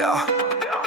Ya.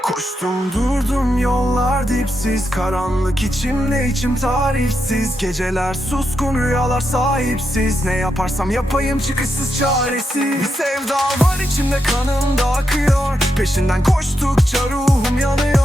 Koştum durdum yollar dipsiz. Karanlık içimde içim tarifsiz. Geceler suskun rüyalar sahipsiz. Ne yaparsam yapayım çıkışsız çaresiz. Bir sevda var içimde kanımda akıyor. Peşinden koştukça ruhum yanıyor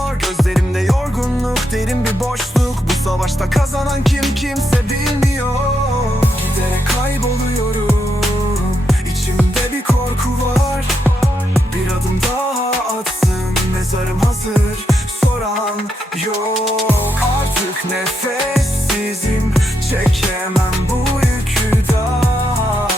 nefessizim Çekemem bu yükü daha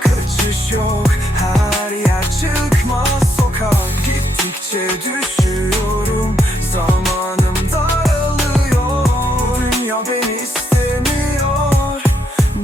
Kaçış yok Her yer çıkmaz. Sokak Gittikçe düşüyorum Zamanım daralıyor. Dünya beni istemiyor.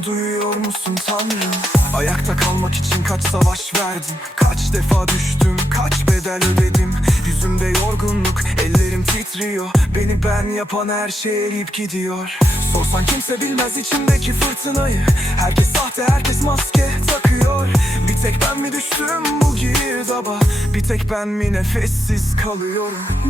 Duyuyor musun Tanrım? Ayakta kalmak için kaç savaş verdim? Kaç defa düştüm, kaç bedel ödedim? Yüzümde yorgunluk, ellerim titriyor. Beni ben yapan her şey eriyip gidiyor. Sorsan kimse bilmez içimdeki fırtınayı. Herkes sahte, herkes maske takıyor. Bir tek ben mi düştüm bu girdaba? Bir tek ben mi nefessiz kalıyorum?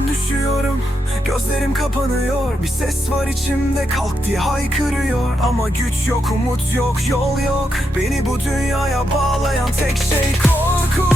Düşüyorum, gözlerim kapanıyor. Bir ses var içimde kalk diye haykırıyor. Ama güç yok, umut yok, yol yok. Beni bu dünyaya bağlayan tek şey korku.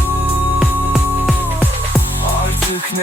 Artık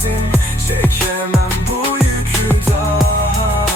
nefessizim Çekemem bu yükü daha.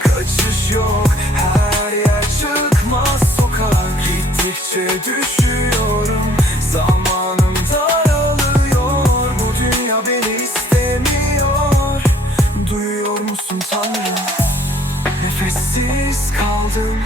Kaçış yok her yer çıkmaz. Sokak Gittikçe düşüyorum. Zamanım daralıyor. Bu dünya beni istemiyor. Duyuyor musun Tanrım? Nefessiz kaldım.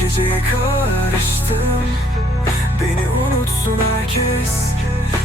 Geceye karıştım. Beni unutsun herkes.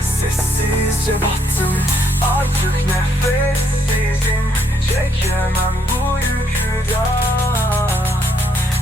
Sessizce battım Artık nefessizim. Çekemem bu yükü daha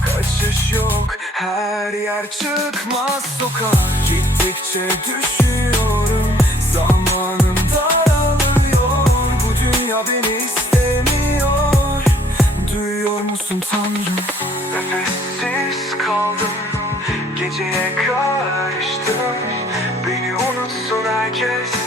Kaçış yok Her yer çıkmaz sokak Gittikçe düşüyorum Zamanım daralıyor. Bu dünya beni istemiyor. Duyuyor musun Tanrım? Nefessiz kaldım Geceye karıştım. Beni unutsun herkes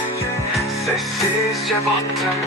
Sessizce battım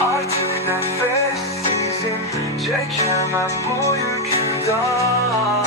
Artık nefessizim. Çekemem bu yükü daha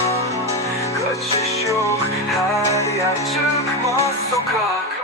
Kaçış yok. Her yer çıkmaz. Sokak.